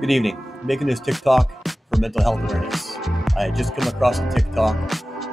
Good evening. I'm making this TikTok for mental health awareness. I had just come across a TikTok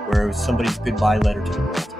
where it was somebody's goodbye letter to the world.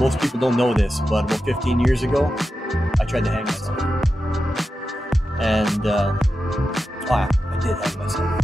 Most people don't know this, but about 15 years ago, I tried to hang myself. And, uh, oh, I did hang myself.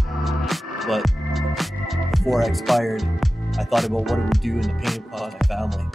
But before I expired, I thought about what it would do and the pain it would cause my family.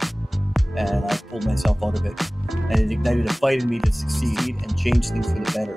And I pulled myself out of it. And it ignited a fight in me to succeed and change things for the better.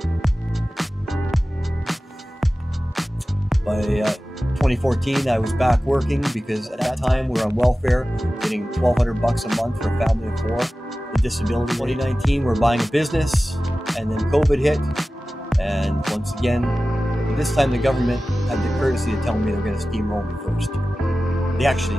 By uh, 2014, I was back working because at that time we were on welfare, getting 1,200 bucks a month for a family of four The disability. 2019, we're buying a business, and then COVID hit, and once again, this time the government had the courtesy to tell me they're going to steamroll me first. They actually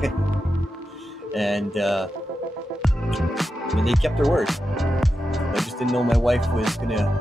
did, and uh, I mean they kept their word. I just didn't know my wife was going to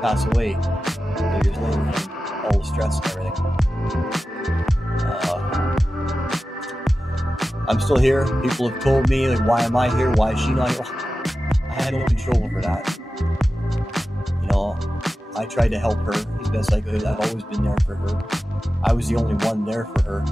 pass away years later all the stress and everything. Uh, I'm still here. People have told me, like, why am I here? Why is she not here? I had no control over that. You know, I tried to help her as best I could. I've always been there for her. I was the only one there for her.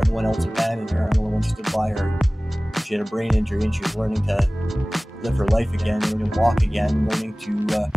Everyone else abandoned her. I'm the only one stood by her. She had a brain injury and she was learning to live her life again, learning to walk again, learning to uh,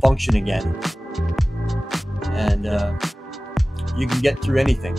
function again and uh, you can get through anything.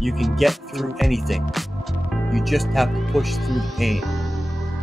You can get through anything. You just have to push through the pain.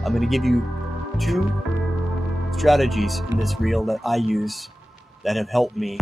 I'm going to give you two strategies in this reel that I use that have helped me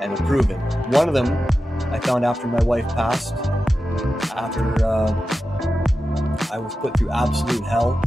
and have proven. One of them I found after my wife passed, after uh, I was put through absolute hell,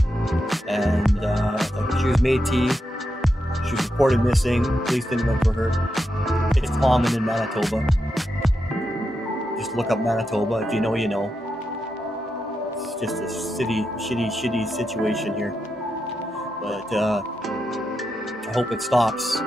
and uh, like she was Métis she was reported missing. Police didn't look for her. It's common in Manitoba. Just look up Manitoba. If you know, you know. It's just a city, shitty, shitty situation here. But uh, I hope it stops.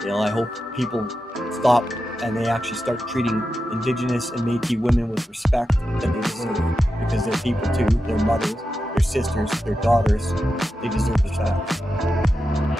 You know, I hope people stop and they actually start treating Indigenous and Métis women with respect that they deserve because they're people too. They're mothers, their sisters, their daughters. They deserve respect.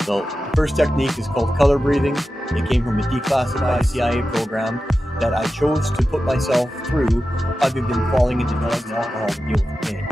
So the first technique is called color breathing. It came from a declassified CIA program that I chose to put myself through other than falling into drugs and alcohol to deal with pain.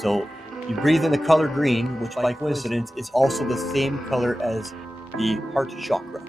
So you breathe in the color green, which by coincidence is also the same color as the heart chakra.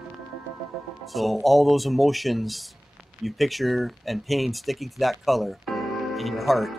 So all those emotions you picture and pain sticking to that color in your heart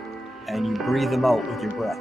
and you breathe them out with your breath.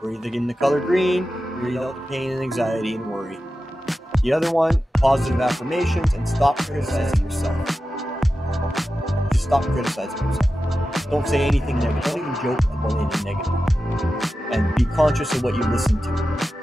Breathing in the color green, breathe out the pain and anxiety and worry. The other one, positive affirmations and stop criticizing yourself. Just stop criticizing yourself. Don't say anything negative. Don't even joke about anything negative. And be conscious of what you listen to.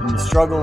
In the struggle,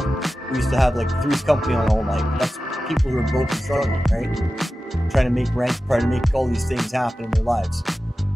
we used to have like Three's Company on all night. That's people who are broken struggling, right? Trying to make rent, trying to make all these things happen in their lives.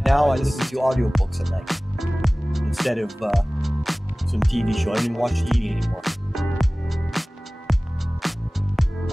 Now I listen to audiobooks at night instead of uh, some TV show. I don't even watch TV anymore.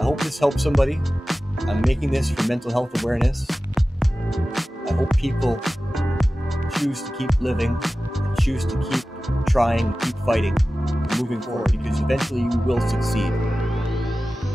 I hope this helps somebody. I'm making this for mental health awareness. I hope people choose to keep living, choose to keep trying, keep fighting, moving forward because eventually you will succeed.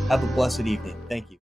Have a blessed evening. Thank you.